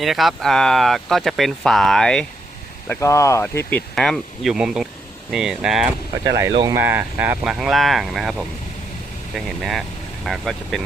นี่นะครับอ่าก็จะเป็นฝาย แล้วก็ที่ปิดน้ำอยู่มุมตรงนี่น้ำก็จะไหลลงมานะครับมาข้างล่างนะครับ ผมจะเห็นไหมฮะอ่าก็จะเป็น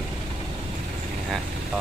นะฮะก็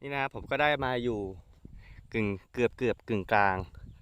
นี่นะครับผมก็ได้มาอยู่กึ่งเกือบเกือบกึ่งกลาง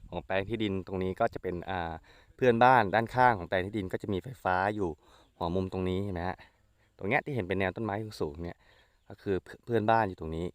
ของแปลงที่ดินตรงนี้ก็จะเป็นอ่าเพื่อนบ้านด้านข้างของแปลงที่ดินก็จะมีไฟฟ้าอยู่หัวมุมตรงนี้เห็นไหมฮะ ตรงเนี้ยที่เห็นเป็นแนวต้นไม้สูงเนี่ยก็คือเพื่อนบ้านอยู่ตรงนี้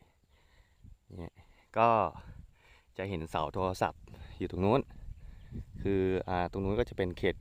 เนี่ยก็จะเห็นเสาโทรศัพท์อยู่ตรงนู้น คืออ่าตรงนู้นก็จะเป็นเขต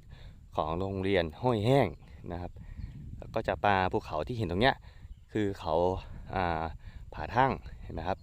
ของโรงเรียนห้วยแห้งนะครับแล้วก็จะปลาภูเขาที่เห็นตรงเนี้ยคือเขาอ่าผาทั่งเห็นไหมครับ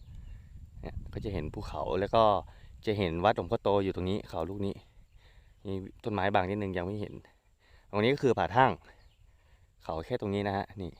เนี่ยก็จะเห็นภูเขาแล้วก็จะเห็นวัดหลวงพ่อโตอยู่ตรงนี้เขาลูกนี้มีต้นไม้บางนิดนึงยังไม่เห็นตรงนี้ก็คือผาทั่ง เขาแค่ตรงนี้นะฮะนี่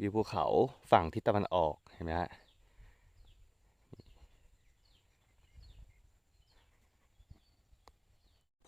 วิวภูเขาฝั่งทิศตะวันออกเห็นไหมฮะ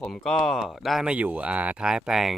ผมก็ได้มาอยู่อ่าท้ายแปลง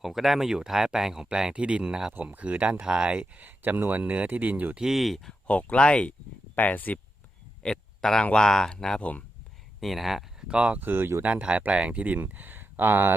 ผมก็ได้มาอยู่ท้ายแปลงของแปลงที่ดินนะครับผมคือด้านท้ายจำนวนเนื้อที่ดินอยู่ที่ 6ไร่81 ตารางวานะครับผมนี่นะฮะก็คืออยู่ด้านท้ายแปลงที่ดิน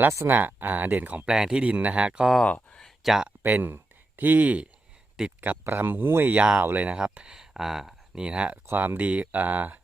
ลักษณะเด่นของแปลงที่ดินนะฮะก็จะเป็นที่ติดกับลำห้วยยาวเลยนะครับนี่นะฮะความดี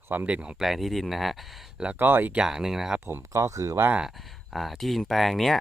ความเด่นของแปลงที่ดินนะฮะแล้วก็อีกอย่างหนึ่งนะครับผมก็คือว่าที่ดินแปลงเนี้ย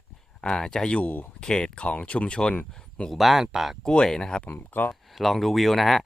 จะอยู่เขตของชุมชน หมู่บ้านป่ากล้วยนะครับผมก็ลองดูวิวนะฮะ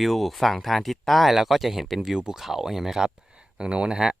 วิวฝั่งทางทิศใต้แล้วก็จะเห็นเป็นวิวภูเขาเห็นไหมครับตรงโน้นนะฮะ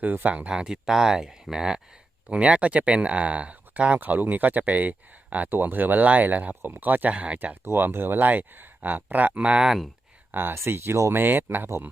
คือฝั่งทางทิศใต้เห็นไหมฮะ รงนี้ก็จะเป็นอ่าข้ามเขาลูกนี้ก็จะไปอ่าตัวอำเภอบ้านไร่แล้วครับ ผมก็จะห่างจากตัวอำเภอบ้านไร่อ่าประมาณอ่า4กิโลเมตรนะครับผม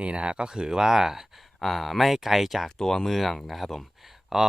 นี่นะฮะก็คือว่าอ่าไม่ไกลจากตัวเมืองนะครับผมก็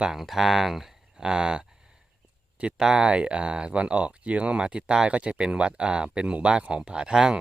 ฝั่งทางอ่าทิศใต้อ่าวันออกเยื้องมาทิศใต้ก็จะเป็นวัดอ่าเป็นหมู่บ้านของผาทั่ง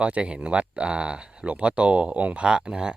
ก็จะเห็นวัดอ่าหลวงพ่อโตองค์พระนะฮะ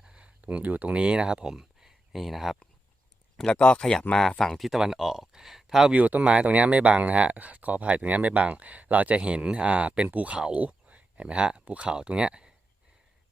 อยู่ตรงนี้นะครับผมนี่นะครับ แล้วก็ขยับมาฝั่งทิศตะวันออก ถ้าวิวต้นไม้ตรงเนี้ยไม่บังนะฮะกอไผ่ตรงเนี้ยไม่บัง เราจะเห็นอ่าเป็นภูเขาเห็นไหมฮะภูเขาตรงเนี้ย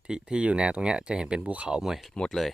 ที่ที่อยู่แนวตรงเนี้ยจะเห็นเป็นภูเขาหมดหมดเลย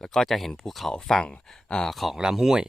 แล้วก็จะเห็นภูเขาฝั่งอ่าของลำห้วย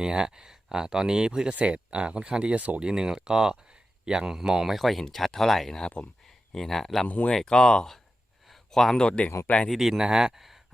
นี่ฮะอ่าตอนนี้พืชเกษตรอ่าค่อนข้างที่จะสูงนิดนึงแล้วก็ยังมองไม่ค่อยเห็นชัดเท่าไหร่นะครับผมนี่นะฮะลำห้วยก็ความโดดเด่นของแปลงที่ดินนะฮะ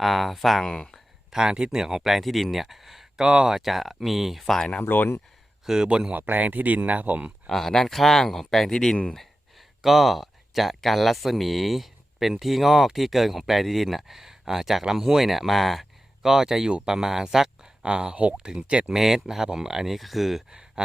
อ่าฝั่ง ทางทิศเหนือของแปลงที่ดินเนี่ยก็จะมีฝ่ายน้ำล้น คือบนหัวแปลงที่ดินนะผมด้านข้างของแปลงที่ดิน ก็จะการรัศมีเป็นที่งอกที่เกินของแปลงที่ดินอะอ่าจากลำห้วยเนี่ยมาก็จะอยู่ประมาณสักหกถึงเจ็ดเมตรนะครับผมอันนี้ก็คืออ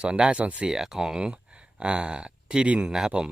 ส่วนได้ส่วนเสียของอที่ดินนะครับผม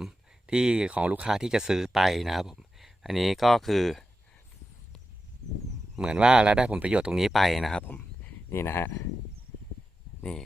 ที่ของลูกค้าที่จะซื้อไปนะครับผมอันนี้ก็คือ เหมือนว่าเราได้ผลประโยชน์ตรงนี้ไปนะครับผมนี่นะฮะนี่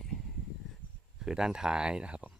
คือด้านท้ายนะครับผม